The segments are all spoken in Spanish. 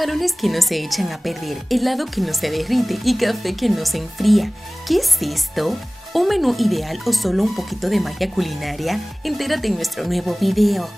Camarones que no se echan a perder, helado que no se derrite y café que no se enfría. ¿Qué es esto? ¿Un menú ideal o solo un poquito de magia culinaria? Entérate en nuestro nuevo video.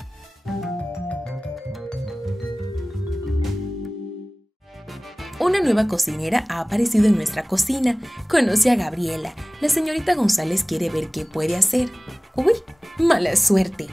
Una nueva cocinera ha aparecido en nuestra cocina. Conoce a Gabriela. La señorita González quiere ver qué puede hacer. ¡Uy! ¡Mala suerte!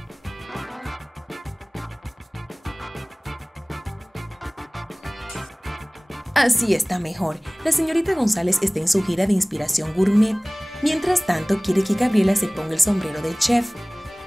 Así está mejor. La señorita González está en su gira de inspiración gourmet. Mientras tanto, quiere que Gabriela se ponga el sombrero de chef,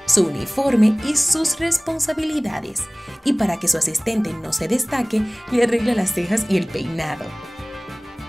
su uniforme y sus responsabilidades. Y para que su asistente no se destaque, le arregla las cejas y el peinado.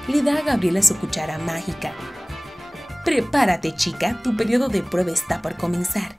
Le da a Gabriela su cuchara mágica. Prepárate, chica, tu periodo de prueba está por comenzar.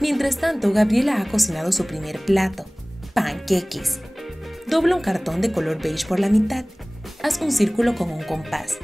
Mientras tanto, Gabriela ha cocinado su primer plato, panqueques. Dobla un cartón de color beige por la mitad. Haz un círculo con un compás.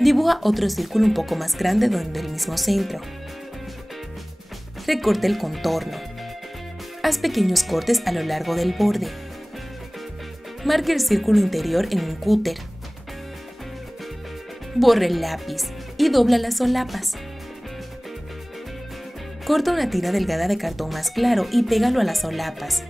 Dibuja otro círculo un poco más grande donde el mismo centro. Recorta el contorno. Haz pequeños cortes a lo largo del borde. Marca el círculo interior en un cúter. Borra el lápiz y dobla las solapas. Corta una tira delgada de cartón más claro y pégalo a las solapas.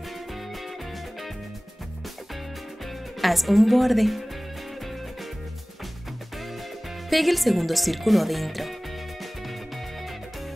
Haz un borde. Pega el segundo círculo dentro.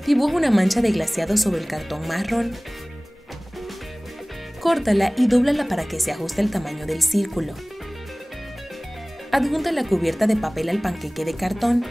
Dibuja una mancha de glaseado sobre el cartón marrón. Córtala y dóblala para que se ajuste al tamaño del círculo. Adjunta la cubierta de papel al panqueque de cartón.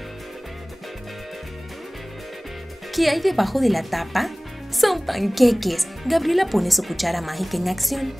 ¿Qué hay debajo de la tapa? Son panqueques. Gabriela pone su cuchara mágica en acción.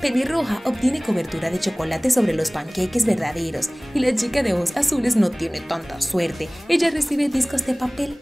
Pelirroja obtiene cobertura de chocolate sobre los panqueques verdaderos y la chica de ojos azules no tiene tanta suerte. Ella recibe discos de papel.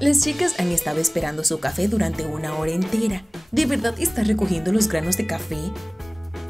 Las chicas han estado esperando su café durante una hora entera. ¿De verdad está recogiendo los granos de café?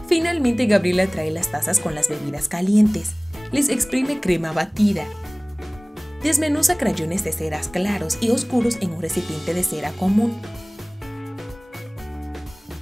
Finalmente Gabriela trae las tazas con las bebidas calientes. Les exprime crema batida. Desmenuza crayones de ceras claros y oscuros en un recipiente de cera común.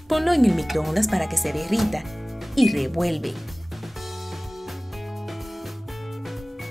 Ponlo en el microondas para que se derrita y revuelve.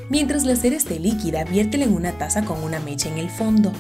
Mientras la cera esté líquida, viértela en una taza con una mecha en el fondo.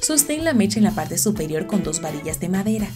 Sostén la mecha en la parte superior con dos varillas de madera.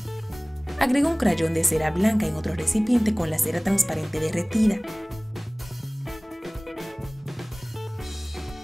Agrega un crayón de cera blanca en otro recipiente con la cera transparente derretida.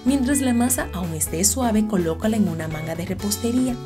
Mientras la masa aún esté suave, colócala en una manga de repostería.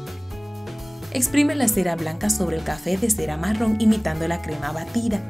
Exprime la cera blanca sobre el café de cera marrón imitando la crema batida.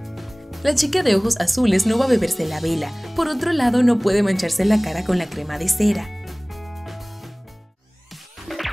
La chica de ojos azules no va a beberse la vela, por otro lado no puede mancharse la cara con la crema de cera.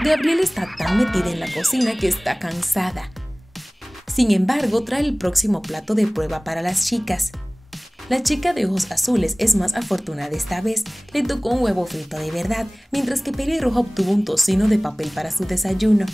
Gabriel está tan metida en la cocina que está cansada. Sin embargo, trae el próximo plato de prueba para las chicas. La chica de ojos azules es más afortunada esta vez, le tocó un huevo frito de verdad, mientras que Pelirroja obtuvo un tocino de papel para su desayuno.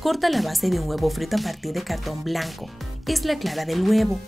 Corta la base de un huevo frito a partir de cartón blanco. Es la clara del huevo.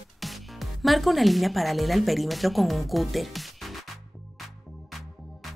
Marca una línea paralela al perímetro con un cúter.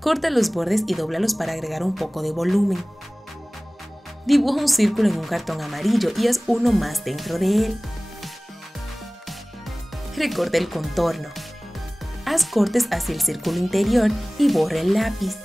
Corta los bordes y doblalos para agregar un poco de volumen. Dibuja un círculo en un cartón amarillo y haz uno más dentro de él. Recorta el contorno. Haz cortes hacia el círculo interior y borra el lápiz.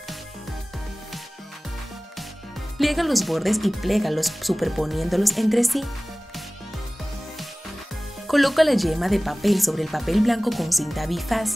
Pliega los bordes y plégalos superponiéndolos entre sí. Coloca la yema de papel sobre el papel blanco con cinta bifaz.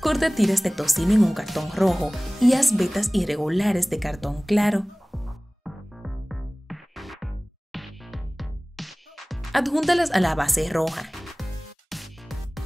Corta tiras de tocino en un cartón rojo y haz vetas irregulares de cartón claro. Adjúntalas a la base roja.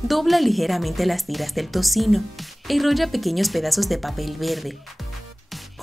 Dobla ligeramente las tiras del tocino. Enrolla pequeños pedazos de papel verde.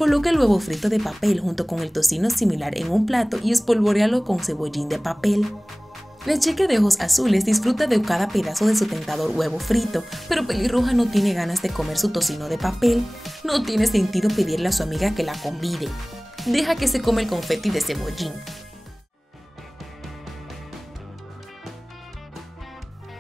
Coloca el huevo frito de papel junto con el tocino similar en un plato y espolvorealo con cebollín de papel. La chica de ojos azules disfruta de cada pedazo de su tentador huevo frito, pero Pelirroja no tiene ganas de comer su tocino de papel. No tiene sentido pedirle a su amiga que la convide. Deja que se come el confeti de cebollín.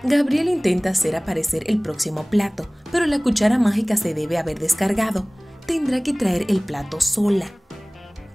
Gabriel intenta hacer aparecer el próximo plato, pero la cuchara mágica se debe haber descargado tendrá que traer el plato sola.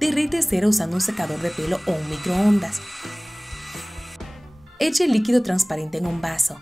Derrite cera usando un secador de pelo o un microondas. Eche el líquido transparente en un vaso.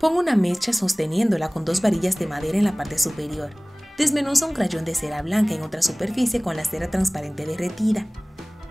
Ponga una mecha sosteniéndola con dos varillas de madera en la parte superior. Desmenuza un crayón de cera blanca en otra superficie con la cera transparente derretida.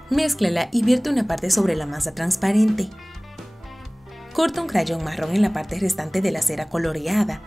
Mézclala y vierte una parte sobre la masa transparente. Corta un crayón marrón en la parte restante de la cera coloreada.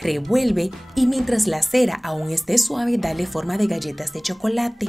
Revuelve y mientras la cera aún esté suave, dale forma de galletas de chocolate.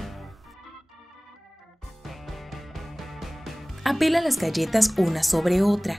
Apela las galletas una sobre otra.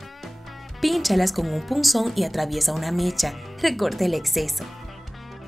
Pínchalas con un punzón y atraviesa una mecha. Recorte el exceso.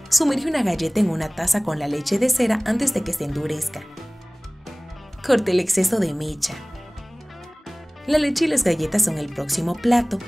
Sumerge una galleta en una taza con la leche de cera antes de que se endurezca. Corte el exceso de mecha. La leche y las galletas son el próximo plato.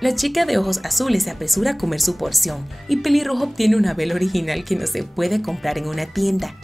La chica de ojos azules se apresura a comer su porción y Pelirrojo obtiene una vela original que no se puede comprar en una tienda.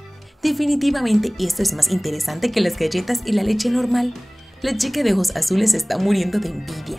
Definitivamente esto es más interesante que las galletas y la leche normal. La chica de ojos azules está muriendo de envidia.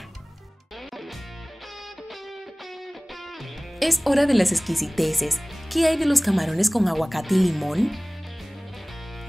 Es hora de las exquisiteces. ¿Qué hay de los camarones con aguacate y limón?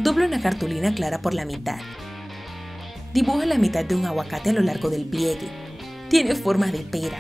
Dobla una cartulina clara por la mitad. Dibuja la mitad de un aguacate a lo largo del pliegue. Tiene forma de pera.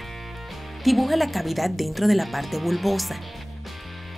Dibuja la cavidad dentro de la parte bulbosa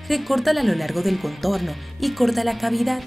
recórtala a lo largo del contorno y corta la cavidad.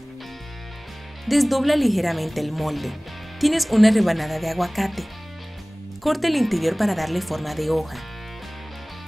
Desdobla ligeramente el molde. Tienes una rebanada de aguacate. Corta el interior para darle forma de hoja.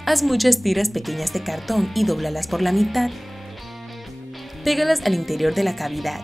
Haz muchas tiras pequeñas de cartón y doblalas por la mitad. Pégalas al interior de la cavidad.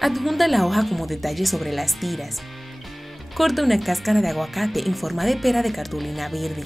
Adjunta la hoja como detalle sobre las tiras. Corta una cáscara de aguacate en forma de pera de cartulina verde.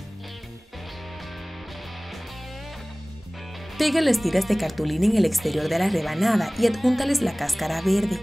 Pega las tiras de cartulina en el exterior de la rebanada y adjúntales la cáscara verde.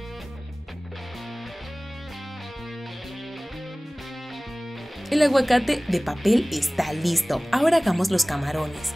El aguacate de papel está listo. Ahora hagamos los camarones.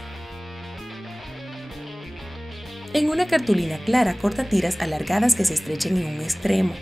En una cartulina clara corta tiras alargadas que se estrechen en un extremo.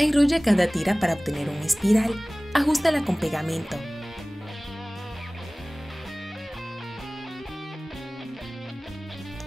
Enrolla cada tira para obtener una espiral. Ajustala con pegamento.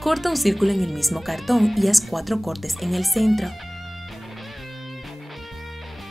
Corta un círculo en el mismo cartón y haz cuatro cortes en el centro.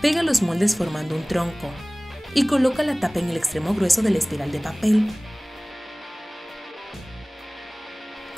Pega los moldes formando un tronco y coloca la tapa en el extremo grueso de la espiral de papel.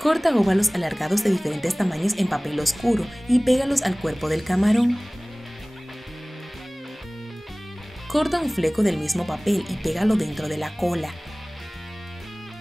Corta óvalos alargados de diferentes tamaños en papel oscuro y pégalos al cuerpo del camarón. Corta un fleco del mismo papel y pégalo dentro de la cola.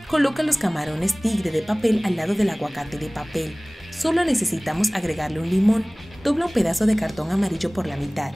Coloca los camarones tigre de papel al lado del aguacate de papel. Solo necesitamos agregarle un limón. Dobla un pedazo de cartón amarillo por la mitad.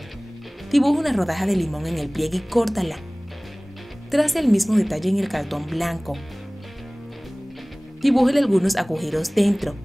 Dibuja una rodaja de limón en el pliegue y córtala. Trace el mismo detalle en el cartón blanco. Dibújale algunos agujeros dentro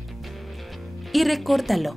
y recórtalo.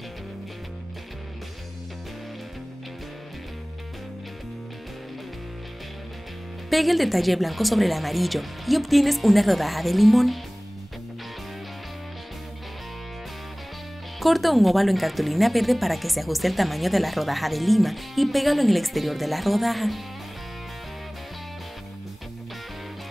Pega el detalle blanco sobre el amarillo y obtienes una rodaja de limón. Corta un óvalo en cartulina verde para que se ajuste el tamaño de la rodaja de lima y pégalo en el exterior de la rodaja.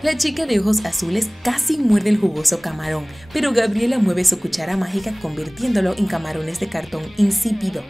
La chica de ojos azules casi muerde el jugoso camarón, pero Gabriela mueve su cuchara mágica convirtiéndolo en camarones de cartón insípido.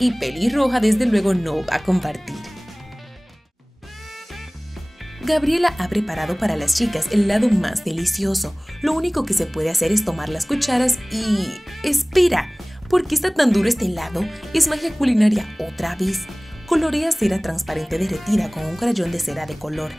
Y pelirroja desde luego no va a compartir. Gabriela ha preparado para las chicas el lado más delicioso. Lo único que se puede hacer es tomar las cucharas y... ¡Espera! ¿Por qué está tan duro este helado? Es magia culinaria otra vez. Colorea cera transparente derretida con un crayón de cera de color.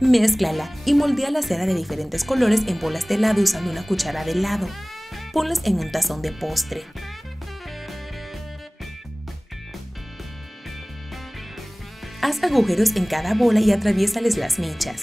Mézclala y moldea la cera de diferentes colores en bolas de helado usando una cuchara de helado. Ponlas en un tazón de postre. Haz agujeros en cada bola y atraviésales las mechas.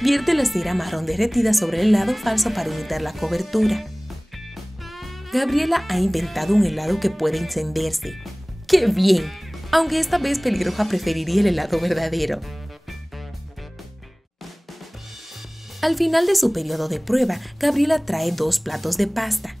Vierte la cera marrón derretida sobre el helado falso para imitar la cobertura. Gabriela ha inventado un helado que puede encenderse. ¡Qué bien! Aunque esta vez Pelirroja preferiría el helado verdadero. Al final de su periodo de prueba, Gabriela trae dos platos de pasta.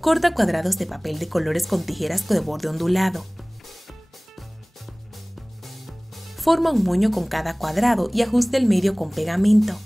Corta cuadrados de papel de colores con tijeras de borde ondulado. Forma un moño con cada cuadrado y ajuste el medio con pegamento.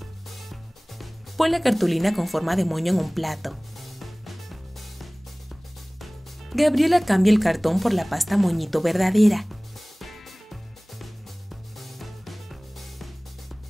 Pon la cartulina con forma de moño en un plato. Gabriela cambia el cartón por la pasta moñito verdadera.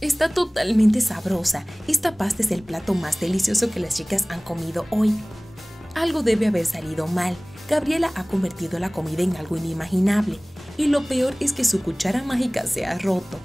Está totalmente sabrosa. Esta pasta es el plato más delicioso que las chicas han comido hoy. Algo debe haber salido mal. Gabriela ha convertido la comida en algo inimaginable. Y lo peor es que su cuchara mágica se ha roto.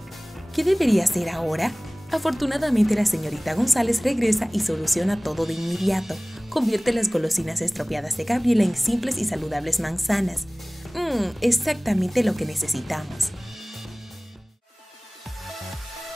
¿Qué debería hacer ahora? Afortunadamente la señorita González regresa y soluciona todo de inmediato. Convierte las golosinas estropeadas de Gabriela en simples y saludables manzanas. Mmm, exactamente lo que necesitamos.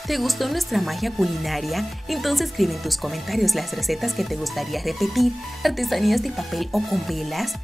¿Te gustó nuestra magia culinaria? Entonces escribe en tus comentarios las recetas que te gustaría repetir, artesanías de papel o con velas.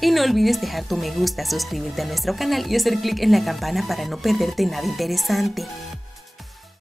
Y no olvides dejar tu me gusta, suscribirte a nuestro canal y hacer clic en la campana para no perderte nada interesante.